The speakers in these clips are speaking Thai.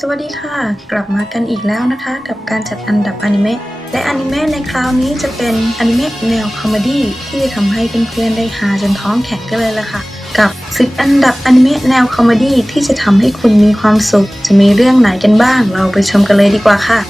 สวัสดีค่ะ กลับมากันอีกแล้วนะคะ กับการจัดอันดับอนิเมะและอนิเมะในคราวนี้จะเป็นอนิเมะแนวคอมเมดี้ที่จะทำให้เพื่อนๆได้ฮาจนท้องแข็งกันเลยละค่ะ กับ 10 อันดับอนิเมะแนวคอมเมดี้ที่จะทำให้คุณมีความสุข จะมีเรื่องไหนกันบ้าง เราไปชมกันเลยดีกว่าค่ะ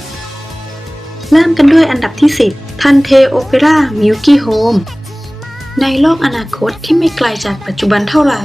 เริ่มกันด้วยอันดับที่ 10 ทันเทโอเปร่ามิวกี้โฮมในโลกอนาคตที่ไม่ไกลจากปัจจุบันเท่าไหร่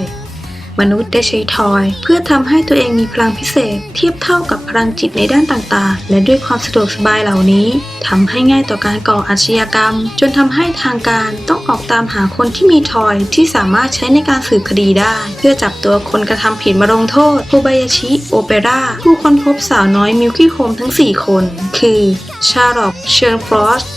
มนุษย์ได้ใช้ทอย เพื่อทำให้ตัวเองมีพลังพิเศษ เทียบเท่ากับพลังจิตในด้านต่างๆ และด้วยความสะดวกสบายเหล่านี้ทำให้ง่ายต่อการก่ออาชญากรรม จนทำให้ทางการต้องออกตามหาคนที่มีทอยที่สามารถใช้ในการสืบคดีได้ เพื่อจับตัวคนกระทำผิดมาลงโทษโคบายาชิโอเปร่าผู้ค้นพบสาวน้อยมิลกี้โฮมทั้ง 4 คน คือชาร์ลอตเชิร์ฟรอส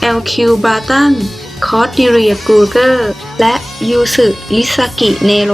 เอลคิวบาตันคอร์ดิเรียกูเกอร์ และยูสึ ลิซากิ เนโร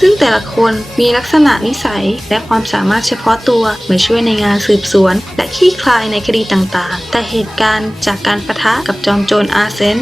ซึ่งแต่ละคนมีลักษณะนิสัย และความสามารถเฉพาะตัวมาช่วยในงานสืบสวน และคลี่คลายในคดีต่างๆ แต่เหตุการณ์จากการประทะกับจอมโจรอาเซน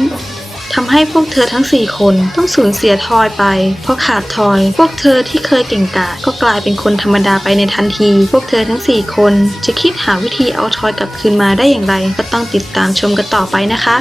ทำให้พวกเธอทั้ง 4 คนต้องสูญเสียทอยไป เพราะขาดทอย พวกเธอที่เคยเก่งกาจก็กลายเป็นคนธรรมดาไปในทันที พวกเธอทั้ง 4 คนจะคิดหาวิธีเอาทอยกลับคืนมาได้อย่างไร ก็ต้องติดตามชมกันต่อไปนะคะ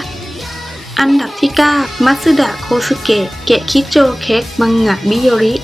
อันดับที่ 9 มัตสึดะโคสุเกะ เกะคิโจเค้กมังงะบิโยริ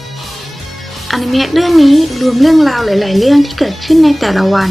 อนิเมะเรื่องนี้รวมเรื่องราวหลาย ๆ เรื่องที่เกิดขึ้นในแต่ละวัน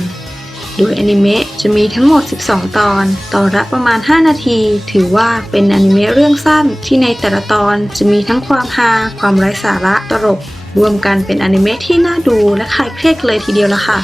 โดยอนิเมะจะมีทั้งหมด 12 ตอน ตอนละประมาณ 5 นาที ถือว่าเป็นอนิเมะเรื่องสั้นที่ในแต่ละตอนจะมีทั้งความฮา ความไร้สาระ ตลก รวมกันเป็นอนิเมะที่น่าดูและคลายเครียดเลยทีเดียวละค่ะ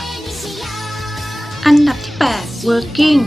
อันดับที่ 8 Working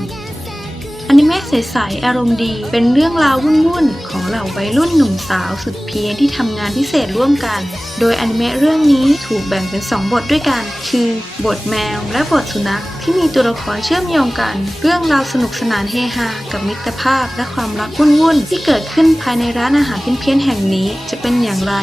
อนิเมะใสๆอารมณ์ดี เป็นเรื่องราววุ่นๆ ของเหล่าวัยรุ่นหนุ่มสาวสุดเพียรที่ทำงานพิเศษร่วมกัน โดยอนิเมะเรื่องนี้ถูกแบ่งเป็น 2 บทด้วยกัน คือบทแมวและบทสุนัขที่มีตัวละครเชื่อมโยงกัน เรื่องราวสนุกสนานเฮฮากับมิตรภาพและความรักวุ่นๆ ที่เกิดขึ้นภายในร้านอาหารเพี้ยนๆแห่งนี้จะเป็นอย่างไร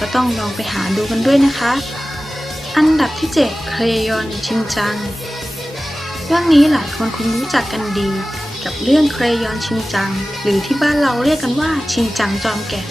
ก็ต้องลองไปหาดูกันด้วยนะคะ อันดับที่7เครยอนชินจัง เรื่องนี้หลายคนคงรู้จักกันดี กับเรื่องเครยอนชินจัง หรือที่บ้านเราเรียกกันว่าชินจังจอมแก่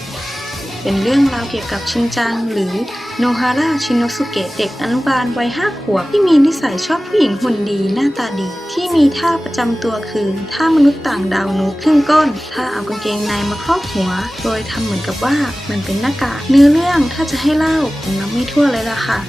เป็นเรื่องราวเกี่ยวกับชินจัง หรือโนฮาร่าชินโนสุเกะเด็กอนุบาลวัยห้าขวบที่มีนิสัยชอบผู้หญิงหุ่นดีหน้าตาดี ที่มีท่าประจำตัวคือท่ามนุษย์ต่างดาวนูดครึ่งก้นถ้าเอากางเกงในมาครอบหัว โดยทำเหมือนกับว่ามันเป็นหน้ากากเนื้อเรื่องถ้าจะให้เล่าคงนับไม่ทั่วเลยล่ะค่ะ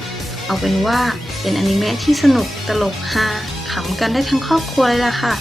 เอาเป็นว่าเป็นอนิเมะที่สนุกตลกฮาขำกันได้ทั้งครอบครัวเลยล่ะค่ะ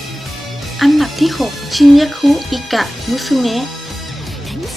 อันดับที่ 6 ชินยาคุ อิกะ มุสุเมะ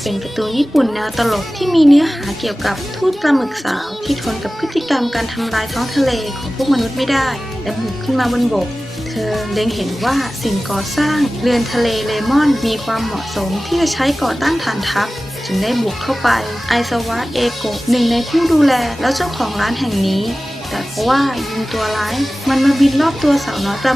เป็นการ์ตูนญี่ปุ่นแนวตลกที่มีเนื้อหาเกี่ยวกับทูตปลาหมึกสาวที่ทนกับพฤติกรรมการทำลายท้องทะเลของพวกมนุษย์ไม่ได้ และบุกขึ้นมาบนบก เธอเล็งเห็นว่าสิ่งก่อสร้างเรือนทะเลเลมอนมีความเหมาะสมที่จะใช้ก่อตั้งฐานทัพจึงได้บุกเข้าไป ไอซาวะ เอโกะหนึ่งในผู้ดูแลและเจ้าของร้านแห่งนี้ แต่เพราะว่ายุงตัวร้าย มันมาบินรอบตัวสาวน้อยปลา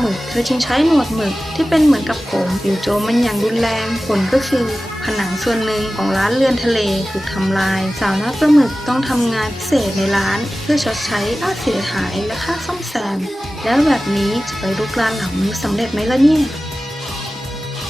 หมึก เธอจึงใช้หนวดหมึกที่เป็นเหมือนกับผมอยู่โจมมันอย่างรุนแรงผลก็คือผนังส่วนหนึ่งของร้านเรือนทะเลถูกทำลาย สาวน้อยปลาหมึกต้องทำงานพิเศษในร้าน เพื่อชดใช้ค่าเสียหายและค่าซ่อมแซม แล้วแบบนี้จะไปรุกรานหลังนุษย์สำเร็จไหมล่ะเนี่ย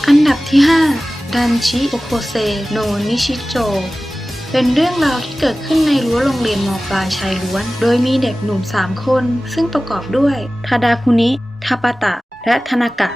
อันดับที่ 5ดันชิโอโคเซโนนิชิโจ เป็นเรื่องราวที่เกิดขึ้นในรั้วโรงเรียนมปลายชายล้วน โดยมีเด็กหนุ่ม 3 คน ซึ่งประกอบด้วยทาดาคุนิทาปาตะ และทานากะ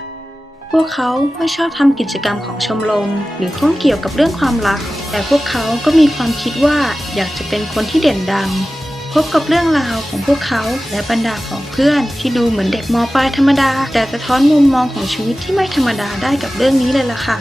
พวกเขาไม่ชอบทำกิจกรรมของชมรม หรือข้องเกี่ยวกับเรื่องความรัก แต่พวกเขาก็มีความคิดว่าอยากจะเป็นคนที่เด่นดัง พบกับเรื่องราวของพวกเขาและบรรดาของเพื่อน ที่ดูเหมือนเด็กมปลายธรรมดา แต่สะท้อนมุมมองของชีวิตที่ไม่ธรรมดาได้กับเรื่องนี้เลยล่ะค่ะ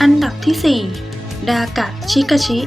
อันดับที่ 4 ดากะชิกาชิ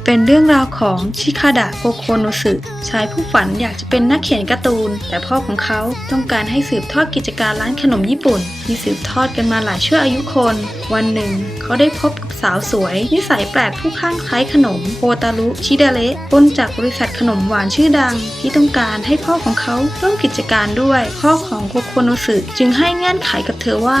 เป็นเรื่องราวของชิคาดะโกโคโนสึชายผู้ฝันอยากจะเป็นนักเขียนการ์ตูน แต่พ่อของเขาต้องการให้สืบทอดกิจการร้านขนมญี่ปุ่น ที่สืบทอดกันมาหลายชั่วอายุคน วันหนึ่ง เขาได้พบกับสาวสวย นิสัยแปลกผู้ข้างคล้ายขนมโอตารุชิดาเระปนจากบริษัทขนมหวานชื่อดัง ที่ต้องการให้พ่อของเขาร่วมกิจการด้วย พ่อของโกโคโนสึจึงให้เงื่อนไขกับเธอว่า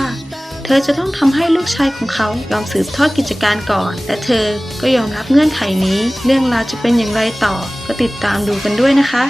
เธอจะต้องทำให้ลูกชายของเขายอมสืบทอดกิจการก่อน และเธอก็ยอมรับเงื่อนไขนี้ เรื่องราวจะเป็นอย่างไรต่อ ก็ติดตามดูกันด้วยนะคะ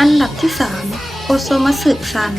อันดับที่ 3 โอโซมัสึซัน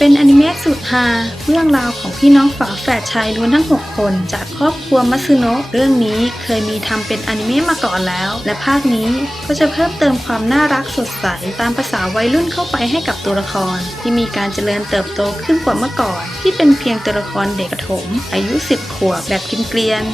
เป็นอนิเมะสุดฮาเรื่องราวของพี่น้องฝาแฝดชายล้วนทั้ง 6 คน จากครอบครัวมัตสึโนะเรื่องนี้เคยมีทำเป็นอนิเมะมาก่อนแล้ว และภาคนี้ก็จะเพิ่มเติมความน่ารักสดใส ตามภาษาวัยรุ่นเข้าไปให้กับตัวละคร ที่มีการเจริญเติบโตขึ้นกว่าเมื่อก่อน ที่เป็นเพียงตัวละครเด็กประถม อายุ 10 ขวบแบบกินเกลียน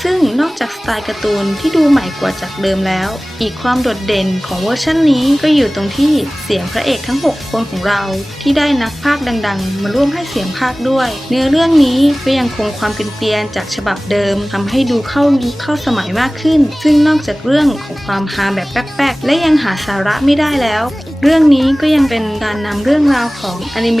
ซึ่งนอกจากสไตล์การ์ตูนที่ดูใหม่กว่าจากเดิมแล้ว อีกความโดดเด่นของเวอร์ชันนี้ก็อยู่ตรงที่เสียงพระเอกทั้ง 6 คนของเรา ที่ได้นักพากย์ดัง ๆ มาร่วมให้เสียงพากย์ด้วย เนื้อเรื่องนี้ก็ยังคงความเป็นเปียนจากฉบับเดิมทำให้ดูเข้ายุคเข้าสมัยมากขึ้น ซึ่งนอกจากเรื่องของความฮาแบบแป๊กๆ และยังหาสาระไม่ได้แล้ว เรื่องนี้ก็ยังเป็นการนำเรื่องราวของแอนิเม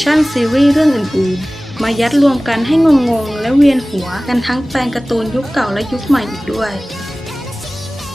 ชันซีรีส์เรื่องอื่นๆ มายัดรวมกันให้งงๆ และเวียนหัวกันทั้งแฟนการ์ตูนยุคเก่าและยุคใหม่อีกด้วย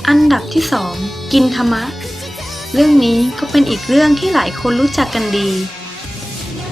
อันดับที่ 2 กินธรรมะ เรื่องนี้ก็เป็นอีกเรื่องที่หลายคนรู้จักกันดี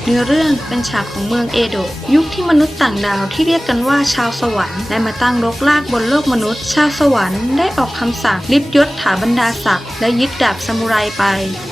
เนื้อเรื่องเป็นฉากของเมืองเอโดะยุคที่มนุษย์ต่างดาวที่เรียกกันว่าชาวสวรรค์ได้มาตั้งรกรากบนโลกมนุษย์ ชาวสวรรค์ได้ออกคำสั่งลิบยศถาบรรดาศักดิ์และยึดดาบซามูไรไป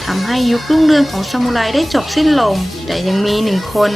ทำให้ยุครุ่งเรืองของซามูไรได้จบสิ้นลง แต่ยังมีหนึ่งคน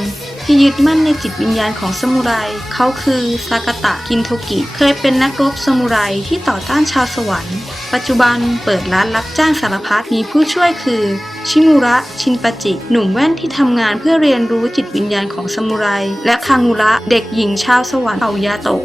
ที่ยึดมั่นในจิตวิญญาณของซามูไร เขาคือซากาตะกินโทกิ เคยเป็นนักรบซามูไรที่ต่อต้านชาวสวรรค์ ปัจจุบันเปิดร้านรับจ้างสารพัด มีผู้ช่วยคือ ชิมุระ ชินปาจิ หนุ่มแว่นที่ทำงานเพื่อเรียนรู้จิตวิญญาณของซามูไร และคางูระเด็กหญิงชาวสวรรค์เผ่ายาโตะ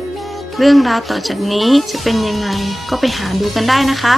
เรื่องราวต่อจากนี้จะเป็นยังไงก็ไปหาดูกันได้นะคะ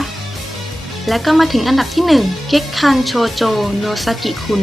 และก็มาถึงอันดับที่ 1 เก็กคันโชโจ โนซากิคุน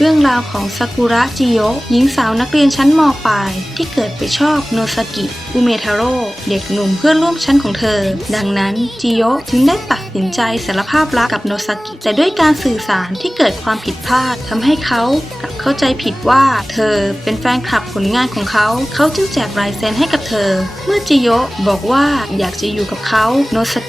เรื่องราวของซากุระจิโยะหญิงสาวนักเรียนชั้นมปลาย ที่เกิดไปชอบโนซากิ อุเมทาโร่เด็กหนุ่มเพื่อนร่วมชั้นของเธอ ดังนั้นจิโยะจึงได้ตัดสินใจสารภาพรักกับโนซากิ แต่ด้วยการสื่อสารที่เกิดความผิดพลาดทำให้เขากลับเข้าใจผิดว่าเธอเป็นแฟนคลับผลงานของเขา เขาจึงแจกลายเซ็นให้กับเธอ เมื่อจิโยะบอกว่าอยากจะอยู่กับเขาโนซา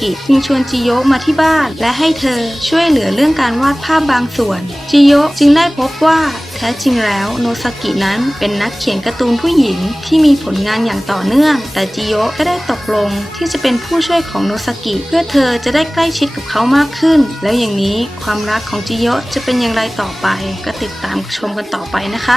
กิจึงชวนจิโยะมาที่บ้าน และให้เธอช่วยเหลือเรื่องการวาดภาพบางส่วนจิโยะจึงได้พบว่าแท้จริงแล้วโนซากินั้นเป็นนักเขียนการ์ตูนผู้หญิงที่มีผลงานอย่างต่อเนื่อง แต่จิโยะก็ได้ตกลงที่จะเป็นผู้ช่วยของโนซากิ เพื่อเธอจะได้ใกล้ชิดกับเขามากขึ้น แล้วอย่างนี้ความรักของจิโยะจะเป็นอย่างไรต่อไป ก็ติดตามชมกันต่อไปนะคะ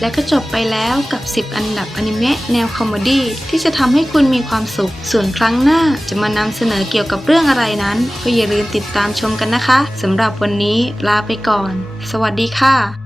และก็จบไปแล้วกับ 10 อันดับอนิเมะแนวคอมเมดี้ที่จะทำให้คุณมีความสุข ส่วนครั้งหน้าจะมานำเสนอเกี่ยวกับเรื่องอะไรนั้น ก็อย่าลืมติดตามชมกันนะคะสำหรับวันนี้ลาไปก่อน สวัสดีค่ะ